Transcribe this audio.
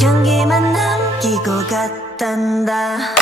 향기만 남기고 갔단다.